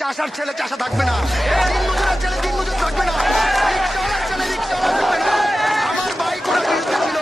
চাষার ছেলে চাষা থাকবে না। মজুরের ছেলে দিন মজুর থাকবে না। রিক্সাওয়ালার ছেলে রিক্সাওয়ালা থাকবে না। আমার ভাই কোনো বিরুদ্ধে ছিল।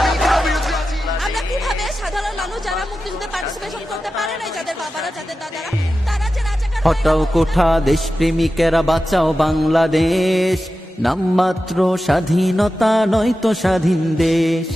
আমি কোনো বিরুদ্ধে আছি আমরা কীভাবে সাধারণ মানুষ যারা মুক্তিযুদ্ধে পার্টিসিপেশন করতে পারে নাই যাদের বাবারা যাদের দাদারা তারা যে রাজাকার হটাও কোঠা দেশপ্রেমিকেরা বাঁচাও বাংলাদেশ। নামমাত্র স্বাধীনতা নয়তো স্বাধীন দেশ।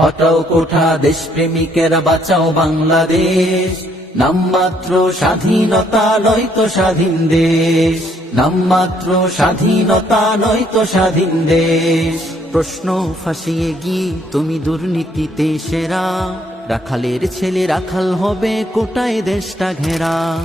হটাও কোঠা দেশপ্রেমিকেরা বাঁচাও বাংলাদেশ। নামমাত্র স্বাধীনতা নয় তো স্বাধীন দেশ। নামমাত্র স্বাধীনতা নয় তো স্বাধীন দেশ। প্রশ্ন ফাঁসিয়ে গিয়ে তুমি দুর্নীতিতে সেরা। রাখালের ছেলে রাখাল হবে কোটায় দেশটা ঘেরা।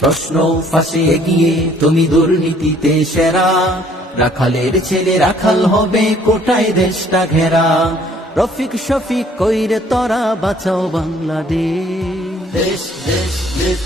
প্রশ্ন ফাঁসিয়ে গিয়ে তুমি দুর্নীতিতে সেরা। রাখালের ছেলে রাখাল হবে কোটায় দেশটা ঘেরা। রফিক শফিক কইরে তরা বাঁচাও বাংলাদেশ। দেশ দেশ দেশ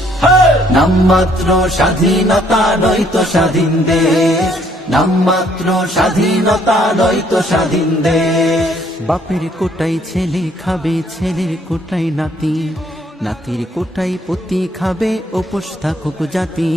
নামমাত্র স্বাধীনতা নয়তো স্বাধীন দেশ। নামমাত্র স্বাধীনতা নয়তো স্বাধীন দেশ। বাপের কোটাই ছেলে খাবে, ছেলের কোটাই নাতি। নাতির কোটাই পতি খাবে উপোস থাকুক জাতি।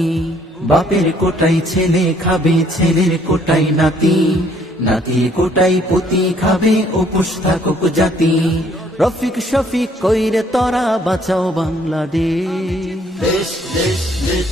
বাপের কোটাই ছেলে খাবে, ছেলের কোটাই নাতি। নাতির কোটাই পতি খাবে উপোস থাকুক জাতি। রফিক শফিক কইরে তরা বাঁচাও বাংলাদেশ। দেশ দেশ দেশ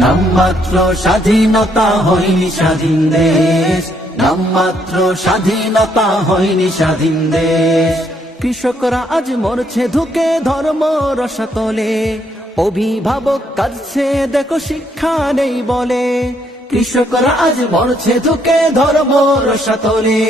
নামমাত্র স্বাধীনতা হয়নি স্বাধীন দেশ। নামমাত্র স্বাধীনতা হয়নি স্বাধীন দেশ। কৃষকরা আজ মরছে ধুকে ধর্ম রসাতলে। অভিভাবক কাঁদছে, দেখো শিক্ষা নেই বলে। কৃষকরা আজ মরছে ধুকে ধর্ম রসাতলে।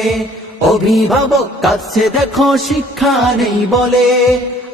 অভিভাবক কাছে দেখো শিক্ষা নেই বলে।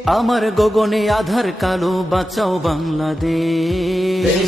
আমার গগনে আধার কালো, বাঁচাও বাংলাদেশ।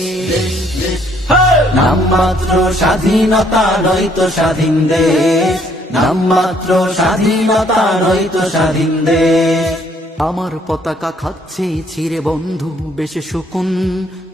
নামমাত্র স্বাধীনতা নয়তো স্বাধীন দেশ। নামমাত্র স্বাধীনতা নয়তো স্বাধীন দেশ। আমার পতাকা খাচ্ছে চিরে বন্ধু, বেশে শকুন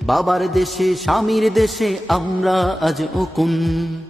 বাবার দেশে স্বামীর দেশে আমরা আজ উকুন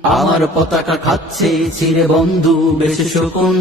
আমার পতাকা খাচ্ছে চিরে বন্ধু বেশ শকুন।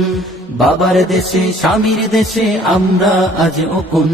বাবার দেশে স্বামীর দেশে আমরা আজ উকুন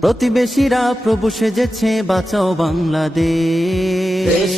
প্রতিবেশীরা প্রভু সেজেছে বাঁচাও বাংলাদেশ।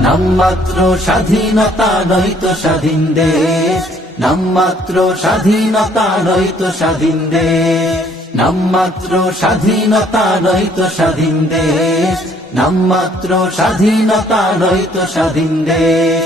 নামমাত্র স্বাধীনতা নয়তো স্বাধীন দেশ। নামমাত্র স্বাধীনতা নয়তো স্বাধীন দেশ। নামমাত্র স্বাধীনতা নয়তো স্বাধীন দেশ। নামমাত্র স্বাধীনতা নয়তো স্বাধীন দেশ।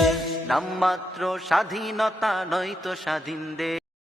নামমাত্র স্বাধীনতা নয়তো স্বাধীন দেশ।